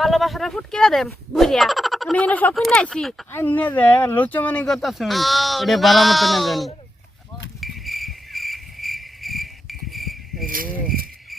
ভালোবাসাটা ফুটকিরা দেম বুঝিয়া আমি এখানে সব কিনে আইছি। আইনে দে লুচমানি কথা শুন। এটা ভালো মতো না জানি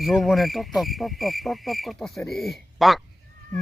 যৌবনে টক টক টক টক টক টক করতেছে রে।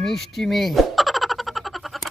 মিষ্টি মেয়ে।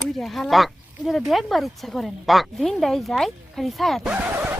বুঝিয়া হালা এটা দেখবার ইচ্ছা করে না। দিন দেয় যায় খালি ছায়াতে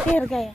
তের গায়ে।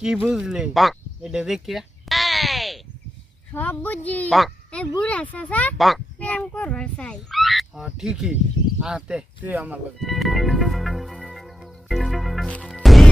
কি বুঝলে? এটা দেখে। সব বুঝি এই বুড়া চাচা প্রেম করবার চাই। হ্যাঁ ঠিকই। আতে তুই আমার লগে। কি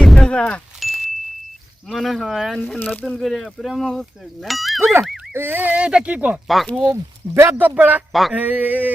মনে হয় নতুন করে প্রেম হচ্ছে না? বুঝলা? এটা কি কয়? ও বেড়া।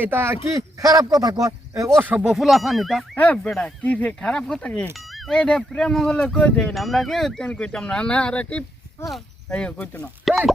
এটা কি খারাপ কথা কয়? এ, অসভ্য ফুলা ফানিটা হ্যাঁ বেড়া কি ফে খারাপ কথা কি? এটা প্রেম হলে কই দে আমরা কেউ তেন কইতাম না? না রাকিব এই কইতো না। এই,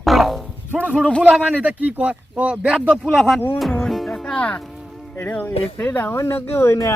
ছোট ছোট ফুলা ফানিটা কি কয়? ও বেদ ফুলা ফান কোন হন কাকা এটা অন্য কেউ হই না?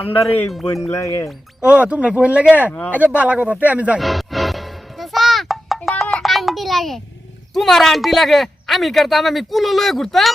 আমরা রে বোন লাগে। ও তোমরা বোন লাগে? হ্যাঁ। আচ্ছা বালা কথা তে আমি যাই। চাচা এটা আমার আন্টি লাগে। তোমার আন্টি লাগে? আমি করতাম আমি কুলো লয়ে ঘুরতাম।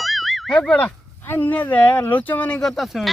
হে বেড়া আইনে দে লুচমানি কথা শুন।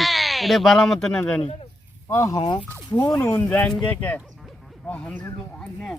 এটা ভালো মতো না জানি। ও হ্যাঁ ফোন উন জান গে কে। ও হম শুধু আইনে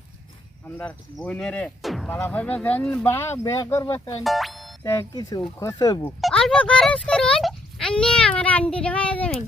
আমরা বইনেরে পালা ভাইবা জান বা বে করবা চাই তে কিছু খসবু অল্প খরচ করুন আন্নে আমার আন্টির ভাই যাবেন।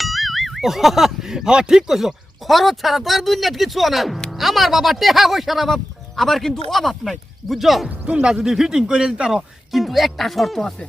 হ্যাঁ ঠিক কইছো। খরচ ছাড়া তো আর দুনিয়াত কিছু না। আমার বাবা টেহা পয়সার অভাব আবার কিন্তু অভাব নাই। বুঝছ? তোমরা যদি ফিটিং করে দিতারো কিন্তু একটা শর্ত আছে।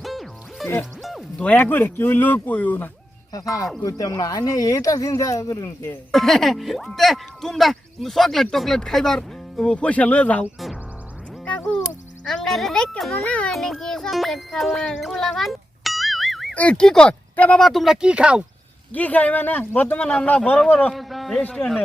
দয়া করে কেউ লোক কইও না। না। তোমরা চকলেট টকলেট খাইবার পয়সা লয়ে যাও। কাকু আমরা দেখে মনে হয় নাকি চকলেট খাওয়ার গোলাপান এ কি কয়? তে বাবা তোমরা কি খাও? কি খাই মানে? বর্তমানে আমরা বড় বড় রেস্টুরেন্টে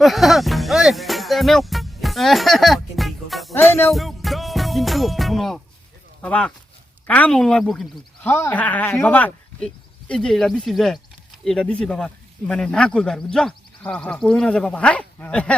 এই নেও। এই নেও। কিন্তু শুনো বাবা কাম হল লাগবো কিন্তু। হ্যাঁ sure. বাবা। এই যে এটা দিছি যে এটা দিছি বাবা মানে না কইবার বুঝছ? হ্যাঁ, হ্যাঁ। কই না যে বাবা হ্যাঁ?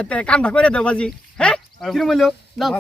তে কামটা করে দেও বাজি। হ্যাঁ? কিরম হইল দাও।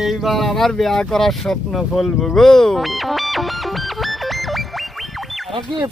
এইবার আমার বিয়া করার স্বপ্ন ফলবো গো। রাকিব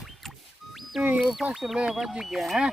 তুই ফার্স্ট লয়ে বাজি গে হ্যাঁ?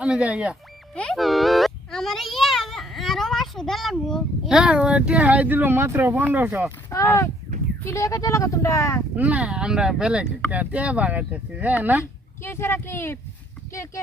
আমি যাই গিয়া। আমার ইয়ে আরও পাঁচশো দেড় লাগবো। হ্যাঁ ওইটি হাই দিল মাত্র কিলো একা তোমরা? না আমরা বেলে তে বাগাইতেছি হ্যাঁ না? কি হয়েছে রাকিব কে কে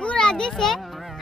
বুড়া দিছে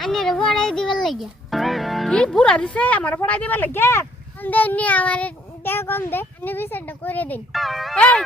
আন্নের ভরাই দিবার লাগিয়া। কি বুড়া দিছে? আমার পড়াই দিবার লাগে কম দে নি আমার টাকা কম দে আন্নে বিচারটা করে দিন। এই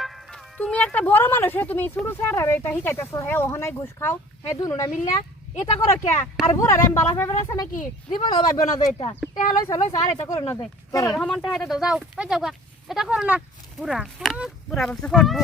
তুমি একটা বড় মানুষ তুমি ছোট স্যার আর এটা শিখাইতেছো হ্যাঁ ওখানে ঘুষ খাও। হ্যাঁ দুনুটা মিললা এটা করো কে? আর বুড়ার এম বালা ফেভার আছে নাকি? জীবনও ভাববে না দে এটা। টেহা লইছে লইছে আর এটা করো না দে সমান টেহা দাও যাও যাও এটা করো না। বুড়া বুড়া ভাবছে করব।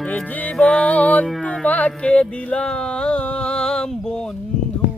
এ জীবন তোমাকে দিলাম বন্ধু।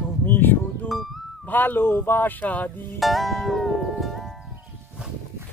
তুমি শুধু ভালোবাসা দিও।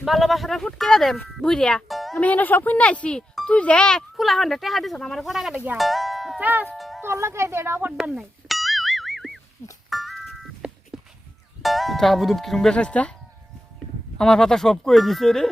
ভালোবাসাটা ফুটকিরা দেম বুঝিয়া আমি এখানে সব কিনে আইছি তুই যে ফুলা হন্ডা টেহা দিছ আমার ফটা গেলে গিয়া। বুঝছাস? তোর লাগে এটা অবদান নাই। এটা আবুদুব কিরম বেসাইছে? আমার কথা সব কয়ে দিছে রে।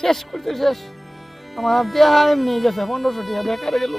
শেষ করতে শেষ। আমার দেহা এমনি গেছে, পনেরোশো টাকা বেকার গেল?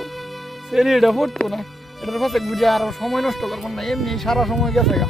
এটা পড়তো না। এটার পাশে ঘুরে আর সময় নষ্ট করব না এমনি সারা সময় গেছে গা।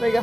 তাই গা।